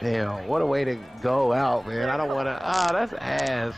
Damn, what a way to go out, man. I don't want to. Ah, oh, that's ass.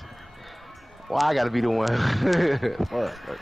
Why well, I got to be the one? Fuck.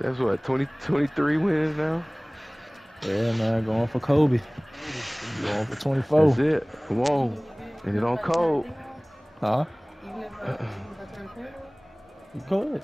That's what, 20, 23 wins now? Yeah, man, going for Kobe. Going for 24. That's it. Come on. And it on code. Huh? Go ahead.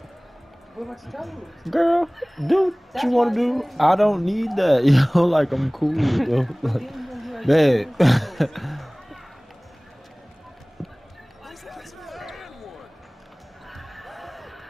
Girl, do what you want to do. I don't need that. You know, like I'm cool. Yo. Like, man.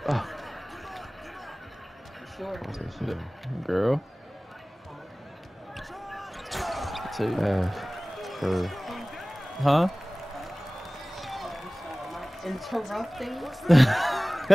oh. Girl. Uh, uh. Huh? Interrupting?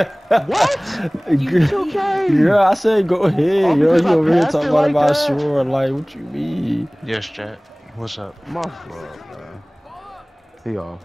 what? You okay? Yeah, I said go ahead. Oh, yo, you over here talking like about that? sure. Like, what you mean? Yes, Jack. What's up? My fault, man. He off.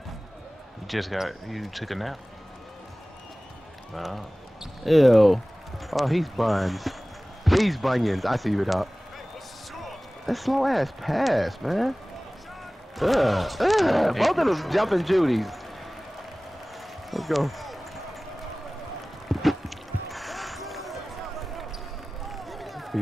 You just got, you took a nap? Wow. Ew. Oh, he's buns. He's bunions. I see it up. That slow ass pass, man. Ugh. Ugh. Both of them jumping Judies. Let's go.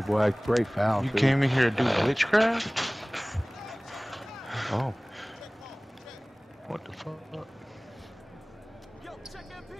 boy, great foul. You too. came in here to do witchcraft? Oh. What the fuck? Yo, check MP.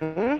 Mm hmm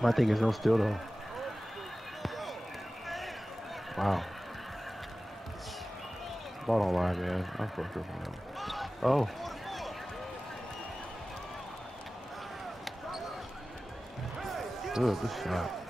My thing is no still though. Wow. Ball don't lie, man. I'm fucked up Good, good shot.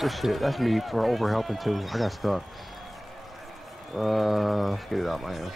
Good shit. That's me for over helping too. I got stuck. Uh, let's get it out my hands.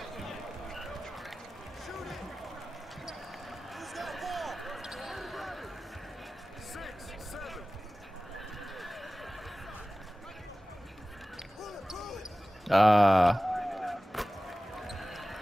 Ah. Uh,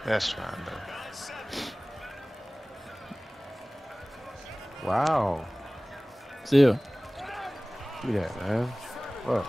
That's fine though. Wow. See you. Look at that, man. What?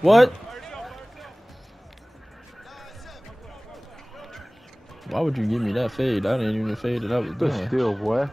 What? Why would you give me that fade? I didn't even fade that I was doing. Still, boy.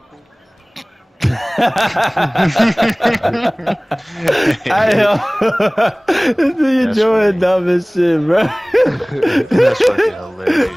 I uh, this nigga Jordan dumb as shit, bro. That's fucking hilarious.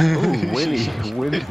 Ooh, Winnie, Winnie.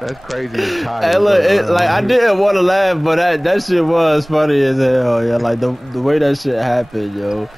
That's crazy. Hey, look, it, like I didn't want to laugh, but that that shit was funny as hell. Yeah, like the the way that shit happened, yo,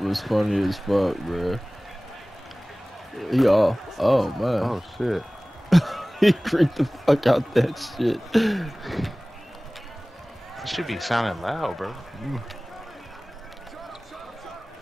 was funny as fuck, bro. He all, oh man. Oh shit. he creeped the fuck out that shit. It should be sounding loud, bro.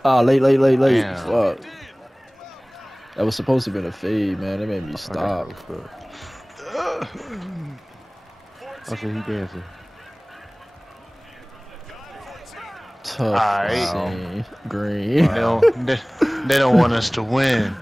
Ah, oh, late, late, late, late. Damn. Fuck. That was supposed to have been a fade, man. It made me stop. Oh, so he dancing. Tough right. green. They don't, they, they don't want us to win.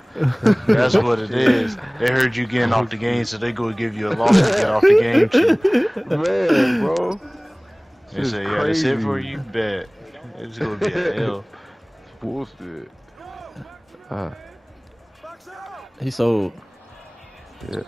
That's what it is. They heard you getting off the game, so they go give you a loss to get off the game too. Man, bro. They say, yeah, that's it for you. Bet it's gonna be a L. Bullshit. Uh. He sold. Yeah.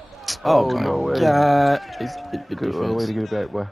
Oh, oh no way. God. He's, it, it Good way to get it back, boy.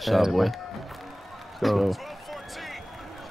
Shot, boy. Go. So.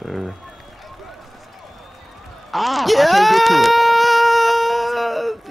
Sir. Ah! Yeah!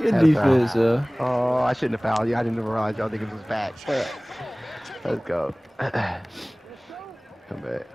Good defense, yeah. Oh, I shouldn't have fouled you. I didn't realize y'all thinking it was back. Let's go. Come back.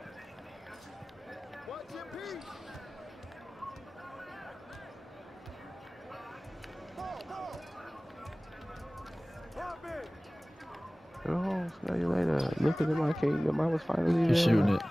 Oh, smell you later. Look at my kingdom. I was finally You're shooting it.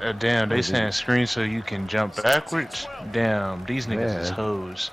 Uh, damn, they saying screen so you can jump backwards. Damn, these niggas is hoes.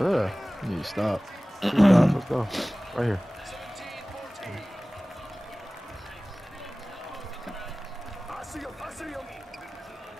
Ugh. You need to stop. Two stops, Let's go. Right here.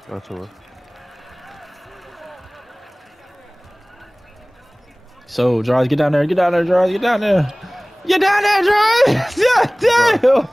Go to her. So, Jarvis, get down there. Get down there, Jarvis. Get down there. Get down there, Jarvis. yeah, damn.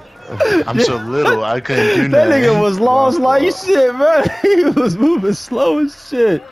I'm so little, I couldn't do That nothing. nigga was lost Bro, like shit, bro. He was moving slow as shit.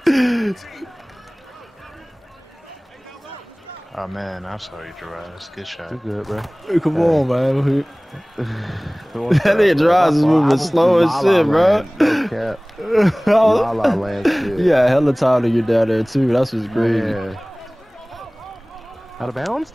Oh man, I'm sorry, Gerard. Good You shot. good, bro? Come on, man. that nigga Dries is moving slow as shit, bro. No cap. La la land shit. yeah, hella time to get down there too. That's what's great. Man. Out of bounds?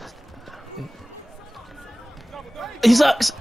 He sucks.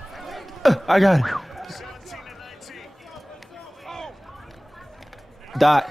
Uh, I got it. Dot.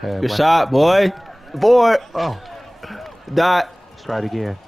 Hey, Good shot, boy. Boy. Oh, Dot. let's try it again.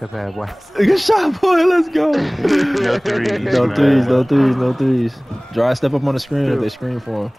Good bad boy. Good shot, boy. Let's go. No threes. No man. threes, no threes, no threes. Dry step up on the screen if they screen for him.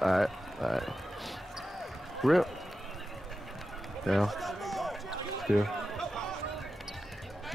Alright, alright. Rip. Down. Still.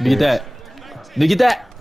Get that. Let me get that.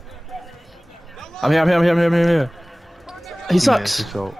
I'm here, I'm here, I'm here, I'm here, I'm here. He sucks. Good shot.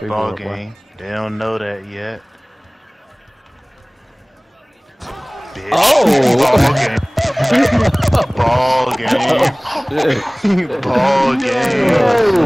Ball boy, boy. game. They don't know that yet. Bitch. Oh. Ball game. Ball game. Oh, ball game.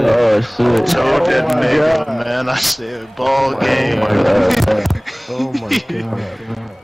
Oh shit. Told that Oh nigga, God. man. I said ball oh, game. Oh my god.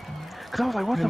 Cause I was like, what the